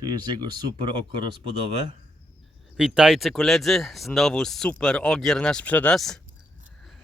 Tu jest jego super oko rozpodowe. Witajcie koledzy, znowu super ogier na sprzedaż.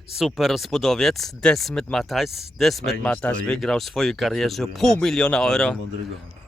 Super rozpodowiec, Desmet Matajs. Desmet stoi. wygrał w swojej karierze pół miliona euro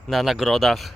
na nagrodach.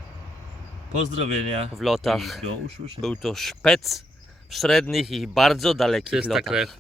Pozdrowienia. W lotach. I do usłyszenia. Był to szpec w średnich i bardzo dalekich Czysta lotach. krew.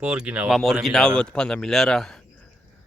Po oryginałach. Mam oryginały Millera. od pana Millera.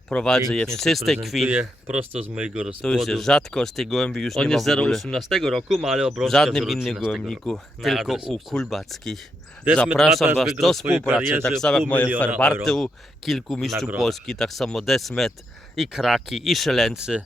Prowadzę je w czystej krwi. Prosto z mojego To rozpłodu. już jest rzadkość tej gołębi już On nie ma jest w ogóle 0,18 roku, ma ale w obrączka żadnym 0,13 innym roku. gołębniku, Na tylko adres u. Kulbackich. Zapraszam Matas Was wygrał do w swojej współpracy, karierze tak samo jak pół moje miliona Ferbarty euro. u kilku mistrzów Nagroda. Polski, tak samo Desmet i Kraki i Szelęcy.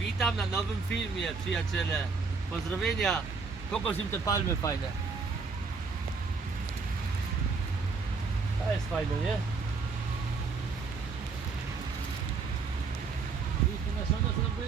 Witam na nowym filmie, przyjaciele. Pozdrowienia. Kogoś im te palmy fajne. To jest fajne, nie? My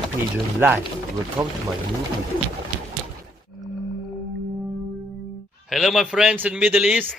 Pigeon Life. Welcome to my new video. Hello my friends in Middle East.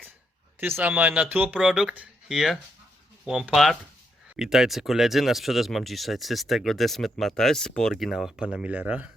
These are my naturproduct here. One part. Witajcie koledzy, na sprzedaż mam dzisiaj czystego Desmet Matais po oryginałach pana Millera.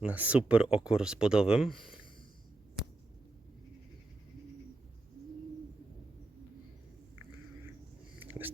Na super oku rozpodowym.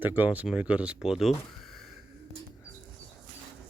To gołąb z mojego rozpłodu.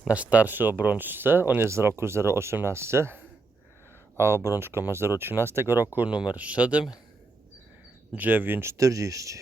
Na starszej obrączce, on jest z roku 018, a obrączka ma 013 roku, numer 7 940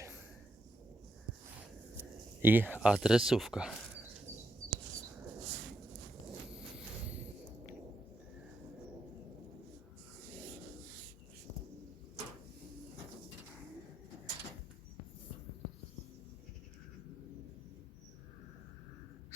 i adresówka.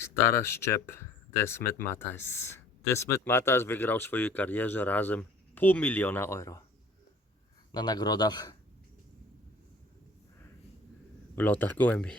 Stara szczep Desmet Matas. Desmet Matas wygrał w swojej karierze razem pół miliona euro na nagrodach w lotach gołębi.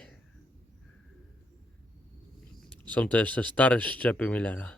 Są to jeszcze stare szczepy Millera.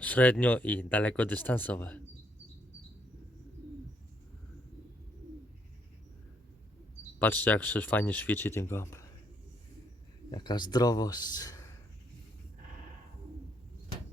Średnio i dalekodystansowe. Patrzcie jak się fajnie świeci ten gołąb. Jaka zdrowość.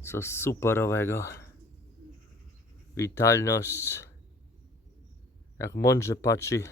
Co superowego. Witalność. Jak mądrze patrzy.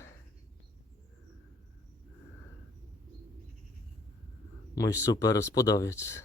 Mój super rozpodowiec.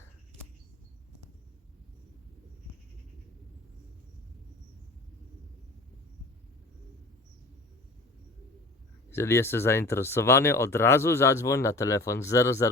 Jeżeli jesteś zainteresowany, od razu zadzwoń na telefon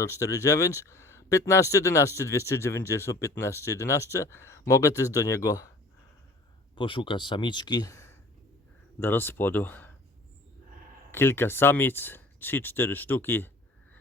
0049 15 11 290 15 11. Mogę też do niego poszukać samiczki do rozpłodu. Kilka samic, 3-4 sztuki.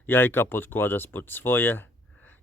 Jajka podkłada pod swoje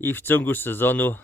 i w ciągu sezonu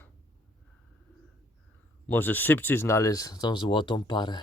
może szybciej znaleźć tą złotą parę.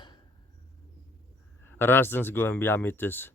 Razem z gołębiami też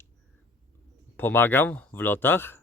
pomagam w lotach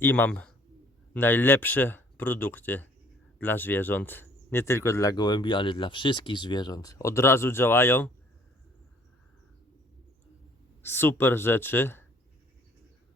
i mam najlepsze produkty dla zwierząt. Nie tylko dla gołębi, ale dla wszystkich zwierząt. Od razu działają. Super rzeczy.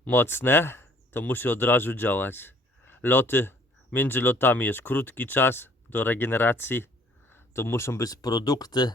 Mocne. To musi od razu działać. Loty, między lotami jest krótki czas do regeneracji. To muszą być produkty,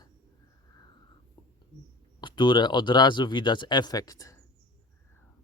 które od razu widać efekt.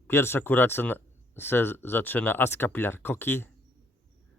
Pierwsza kuracja se zaczyna askapilar koki,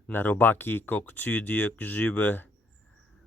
na robaki, kokcydie, grzyby,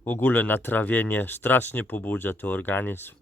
w ogóle na trawienie. Strasznie pobudza to organizm.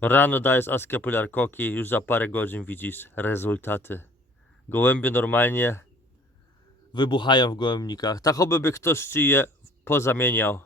Rano dajesz askapilar koki, już za parę godzin widzisz rezultaty. Gołębie normalnie wybuchają w gołębnikach. Tak oby by ktoś ci je pozamieniał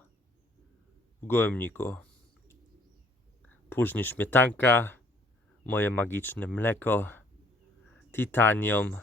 w gołębniku. Później śmietanka, moje magiczne mleko, titanium,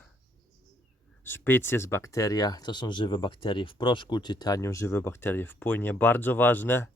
Species bakteria, to są żywe bakterie w proszku, tytanium, żywe bakterie w płynie, bardzo ważne.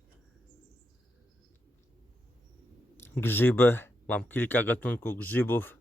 Grzyby, mam kilka gatunków grzybów.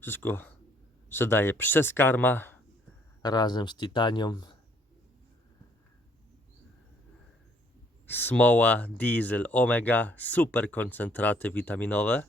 Wszystko daje przez karma razem z titanium. Smoła, diesel, omega, super koncentraty witaminowe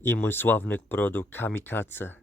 i mój sławny produkt kamikaze.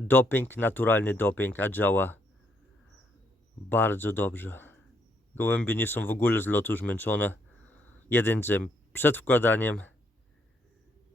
Doping, naturalny doping, a działa bardzo dobrze. Gołębie nie są w ogóle z lotu zmęczone. Jeden dzień przed wkładaniem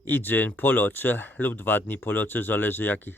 i dzień po locie lub dwa dni po locie, zależy jakie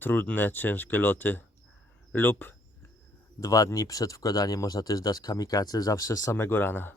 trudne, ciężkie loty lub dwa dni przed wkładaniem można też dać kamikaze zawsze z samego rana.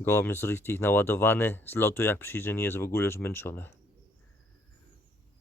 Gołąb jest richtig naładowany, z lotu jak przyjdzie nie jest w ogóle zmęczony.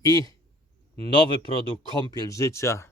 I nowy produkt kąpiel życia,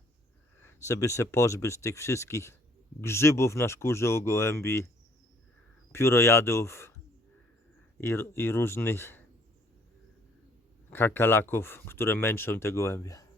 żeby się pozbyć tych wszystkich grzybów na skórze u gołębi, piórojadów i, i różnych kakalaków, które męczą te gołębie.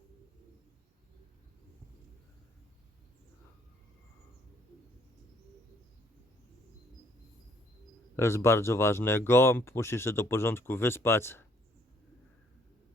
To jest bardzo ważne. Gołąb musi się do porządku wyspać.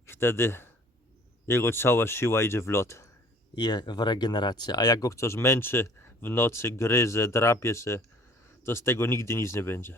Wtedy jego cała siła idzie w lot i w regenerację. A jak go ktoś męczy w nocy, gryzie, drapie się, to z tego nigdy nic nie będzie.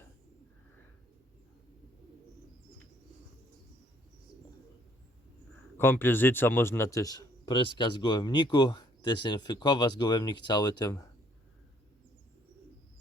Kąpiel życia można też pryskać z gołębniku, dezynfekować gołębnik cały tym.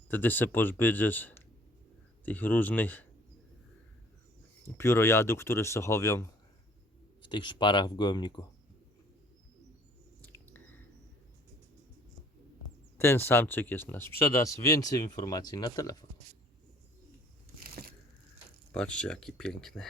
Wtedy się pozbędziesz tych różnych piórojadów, które się chowią w tych szparach w gołębniku. Ten samczyk jest na sprzedaż. Więcej informacji na telefon. Patrzcie jaki piękny.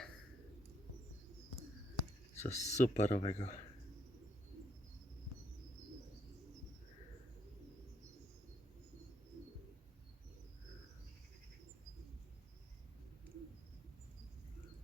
Coś superowego.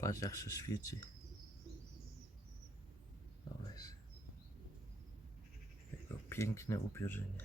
Patrz jak się świeci. No weź. Jego piękne upierzenie.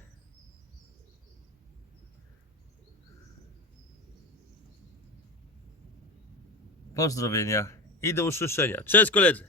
Pozdrowienia i do usłyszenia. Cześć koledzy.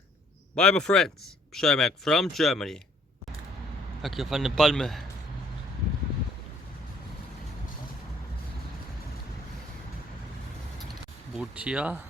Bye my friends. Przemek from Germany. Jakie fajne palmy. Butia.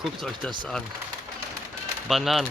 Guckt euch das an. Bananen.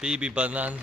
Baby-Bananen.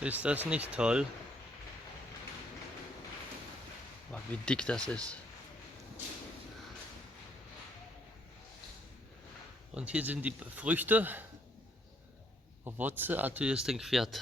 Ist das nicht toll? Boah, wie dick das ist. Und hier sind die Früchte. Owoce, a tu jest ten kwiat.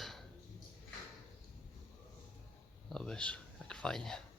Zobacz, jak fajnie.